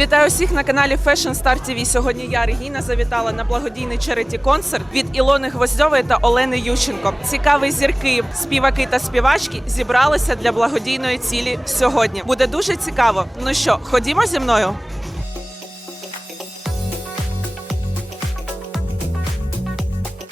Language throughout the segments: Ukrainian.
Вітаю всіх на каналі Fashion Star TV. Сьогодні я Регіна завітала на благодійний череті концерт від Ілони Гвоздьової та Олени Ющенко. Цікаві зірки, співаки та співачки зібралися для благодійної цілі сьогодні. Буде дуже цікаво. Ну що, ходімо зі мною.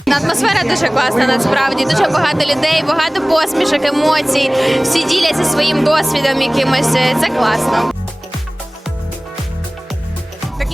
Атмосфера дуже класна, насправді дуже багато людей, багато посмішок, емоцій. Всі діляться своїм досвідом якимось. Це класно.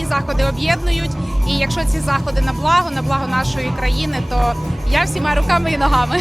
Заходи об'єднують. І якщо ці заходи на благо, на благо нашої країни, то я всіма руками і ногами.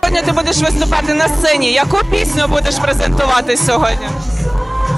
Сьогодні ти будеш виступати на сцені. Яку пісню будеш презентувати сьогодні?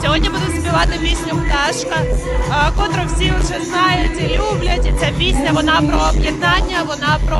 Сьогодні буду співати пісню Пташка, е, котру всі вже знають і люблять. І ця пісня вона про об'єднання, вона про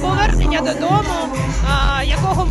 повернення додому, е,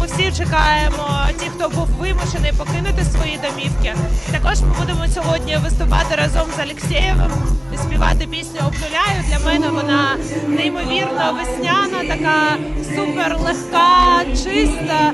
ми всі чекаємо. Ті, хто був вимушений покинути свої домівки. Також ми будемо сьогодні виступати разом з Алексєєвим співати пісню Обнуляю. Для мене вона неймовірно весняна, така супер легка, чиста.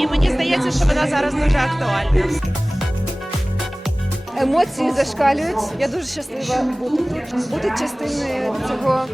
І мені здається, що вона зараз дуже актуальна. Емоції зашкалюють. Я дуже щаслива бути бути частиною цього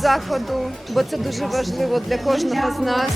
заходу, бо це дуже важливо для кожного з нас.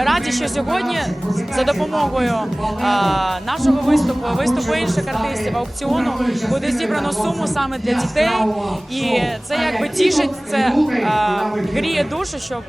Раді, що сьогодні за допомогою е, нашого виступу, виступу інших артистів аукціону буде зібрано суму саме для дітей, і це якби тішить, це е, гріє душу, що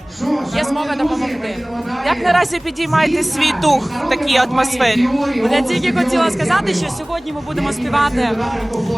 є змога допомогти. Як наразі підіймаєте свій дух в такій атмосфері? Я тільки хотіла сказати, що сьогодні ми будемо співати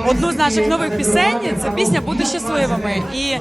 одну з наших нових пісень. Це пісня Бути щасливими. І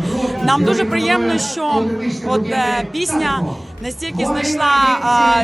нам дуже приємно, що от е, пісня настільки знайшла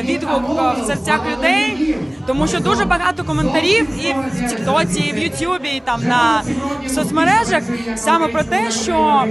відгук в серцях людей, тому що дуже багато коментарів і в Тіктоці, і в Ютубі, і там на соцмережах саме про те, що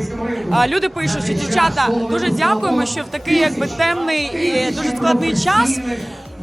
люди пишуть, що дівчата дуже дякуємо, що в такий якби темний і дуже складний час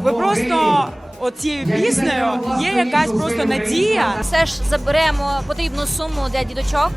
ви просто оцією піснею є якась просто надія. Все ж заберемо потрібну суму для діточок,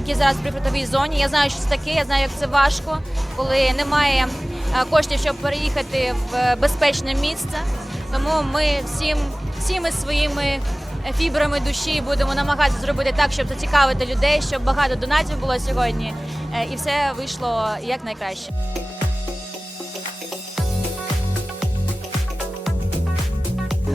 які зараз при прифронтовій зоні. Я знаю, що це таке, я знаю, як це важко, коли немає коштів, щоб переїхати в е, безпечне місце. Тому ми всім всіми своїми фібрами душі будемо намагатися зробити так, щоб зацікавити людей, щоб багато донатів було сьогодні, е, і все вийшло як найкраще.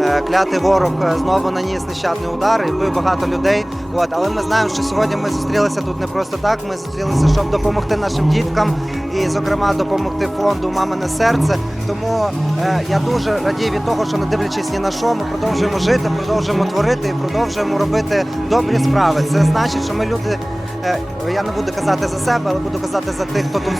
Е, Клятий ворог е, знову наніс нещадний удар і вбив багато людей. От, але ми знаємо, що сьогодні ми зустрілися тут не просто так. Ми зустрілися, щоб допомогти нашим діткам і, зокрема, допомогти фонду Мамине серце. Тому е, я дуже радію від того, що не дивлячись ні на що, ми продовжуємо жити, продовжуємо творити і продовжуємо робити добрі справи. Це значить, що ми люди. е, Я не буду казати за себе, але буду казати за тих, хто тут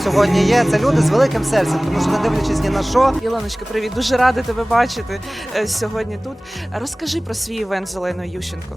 сьогодні є. Це люди з великим серцем, тому що не дивлячись ні на що, Ілоночка, привіт, дуже рада тебе бачити е, сьогодні тут. Розкажи про свій івент з Оленою Ющенко.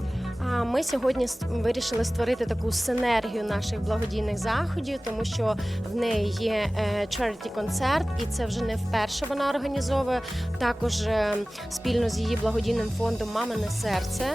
Ми сьогодні вирішили створити таку синергію наших благодійних заходів, тому що в неї є е, charity концерт, і це вже не вперше вона організовує. Також е, спільно з її благодійним фондом Мамине серце,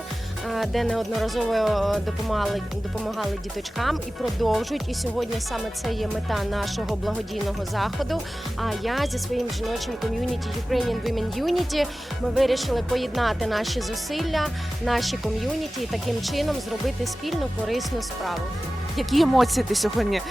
де неодноразово е, допомагали допомагали діточкам і продовжують. І сьогодні саме це є мета нашого благодійного заходу. А я зі своїм жіночим ком'юніті Ukrainian Women Unity ми вирішили поєднати наші зусилля, наші ком'юніті і таким чином зробити спільну корисну справу. Які емоції ти сьогодні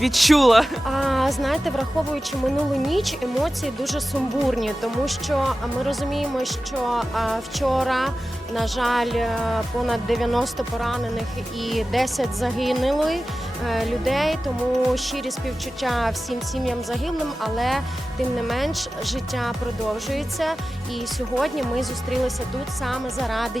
відчула? А знаєте, враховуючи минулу ніч, емоції дуже сумбурні, тому що ми розуміємо, що вчора, на жаль, е, понад 90 поранених і 10 загинули е, людей. Тому щирі співчуття всім сім'ям загиблим, але тим не менш життя продовжується. І сьогодні ми зустрілися тут саме заради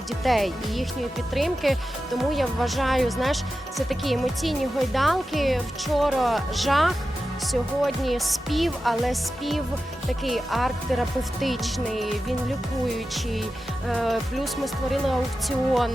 дітей і їхньої підтримки. Тому я вважаю, знаєш, це такі емоційні гойдалки. Вчора жах. Сьогодні спів, але спів такий арт-терапевтичний, він лікуючий. Е, Плюс ми створили аукціон,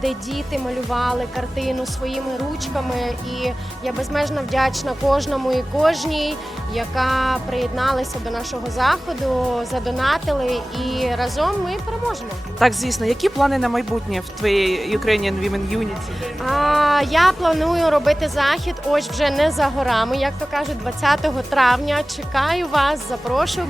де діти малювали картину своїми ручками. І я безмежно вдячна кожному і кожній, яка приєдналася до нашого заходу, задонатили, і разом ми переможемо. Так, звісно, які плани на майбутнє в твоїй Ukrainian Women Unity? А, я планую робити захід. Ось вже не за горами, як то кажуть, 20 травня. Чекаю вас, запрошую.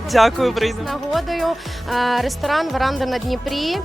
Дякую, З нагодою. Ресторан Веранда на Дніпрі.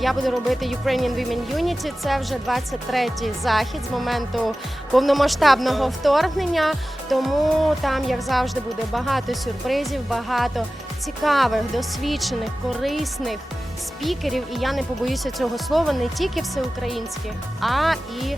Я буду робити Ukrainian Women Unity. Це вже 23-й захід з моменту повномасштабного вторгнення. Тому там, як завжди, буде багато сюрпризів, багато цікавих, досвідчених, корисних спікерів. І я не побоюся цього слова не тільки всеукраїнських, а і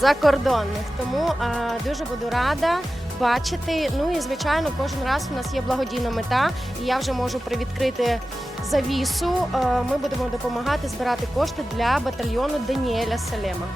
закордонних. Тому е, дуже буду рада бачити. Ну і звичайно, кожен раз у нас є благодійна мета, і я вже можу привідкрити завісу. Е, ми будемо допомагати збирати кошти для батальйону Даніеля Салема.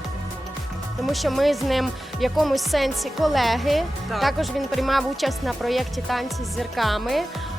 Тому що ми з ним в якомусь сенсі колеги. Так. Також він приймав участь на проєкті танці з зірками.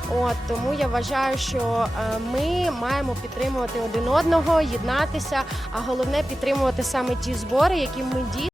От тому я вважаю, що е, ми маємо підтримувати один одного, єднатися, а головне підтримувати саме ті збори, які ми дійсно